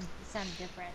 sound sound different.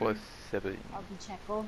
That's seven? I'll be Checo.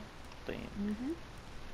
Mhm.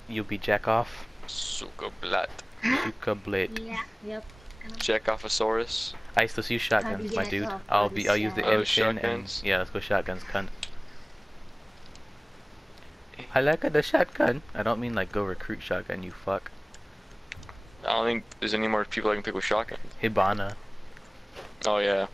You'll be jack off. Suka Blat. Suka blade. Yeah. Yep. Jackofosaurus. I still to use shotguns, my dude. off I'll all be. I'll use the shit? Oh, M10 and shotguns? yeah, let's go shotguns, cunt. I like the shotgun. I don't mean like go recruit shotgun, you fuck. I don't think there's any more people I can pick with shotgun. Hibana, Oh yeah.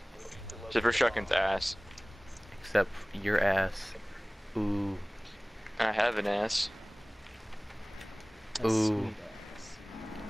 Except for shotgun's ass. Except your ass. Ooh, I have an ass. That's Ooh. sweet ass.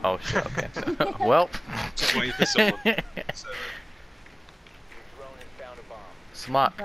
oh shit. Okay. well. Just waiting for someone. So, Smock,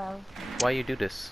why you do this?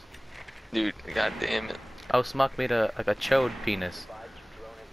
Dude, god damn it. Oh, Smock made a like a chode penis.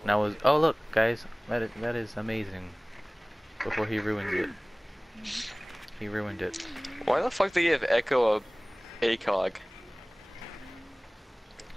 And I was. Oh look, guys, that is, that is amazing. Before he ruins it. He ruined it. Why the fuck they have Echo a ACOG?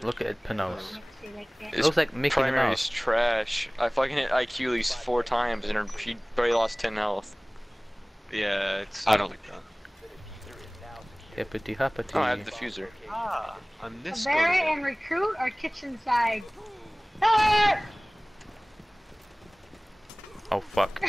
Look at Panos. See, like that. It looks like Mickey primary Mouse. is trash. I fucking hit IQ at least four times and her, she barely lost 10 health. yeah, it's I don't- like that. Hippity hoppity. Oh, I have diffuser. Ah, on this Barrett and recruit are kitchen side. Ah! Oh fuck.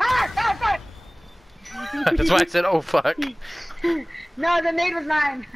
Ah! Ah! Ah! That's why I said oh fuck. No, the nade was mine.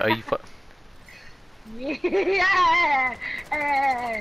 Oh you fuck. yeah. Uh, uh,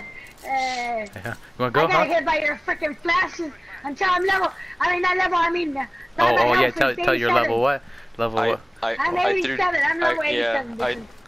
Yeah. You wanna I got huh? hit by your freaking flashes until I'm level. I mean, not level. I mean. uh, Oh, oh yeah. health Tell is tell your level what? Level I, what? I, I'm I 87. threw, I'm level I, yeah, 87.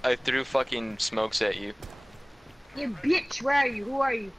I. I threw fucking smokes at you. You bitch. Where are you? Who are you?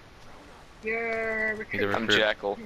You're He's a recruit. I'm. Jackal.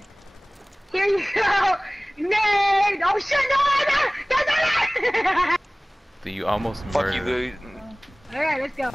Here you go. Nade. Oh shit! No! No! No! No! no. So you almost Fuck you, murdered. Lou. All right, let's go.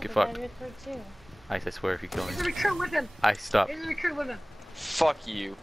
Get fucked. I. I I swear if you kill me. There's a recruit with him. I stop. There's a recruit with him. Fuck you.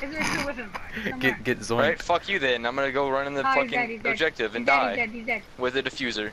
There's a recruit with him. Somewhere. Get get zoinked. Right? Fuck you then. I'm gonna go run in the Oh, he's fucking dead, he's dead. objective and he's dead, die He's dead. He's dead. with a diffuser.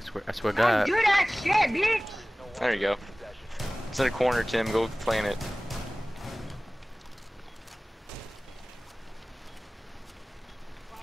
I swear I swear Don't God. do that shit, bitch. There you go. It's in a corner, Tim. Go plant it.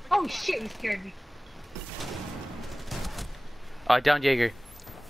Oh shit, you scared me. Oh, down Jaeger.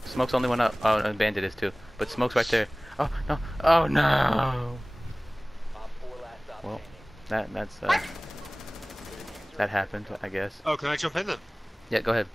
Smoke's only one up. Oh, and Bandit is too. But Smoke's right there. Oh no! Oh no! Well, that that's uh, What? that happened. I guess. Oh, can I jump in then? Yeah, go ahead.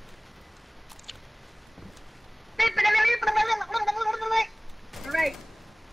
Alright.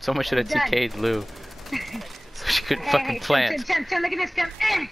Someone should have Done. TK'd Lou. so she couldn't Hey, fucking hey, plant. Tim, Tim, Tim, look at this, Tim. Eh,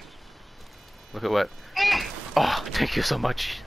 Look at what. eh. Oh, thank you so much.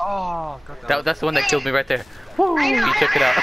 Oh, god That, that's the one that killed me right there. Woo! I. He took it out.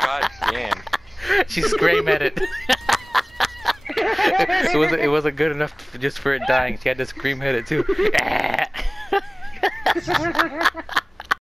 God damn. she screamed at it. it wasn't. It wasn't good enough for, just for it dying. She had to scream at it too.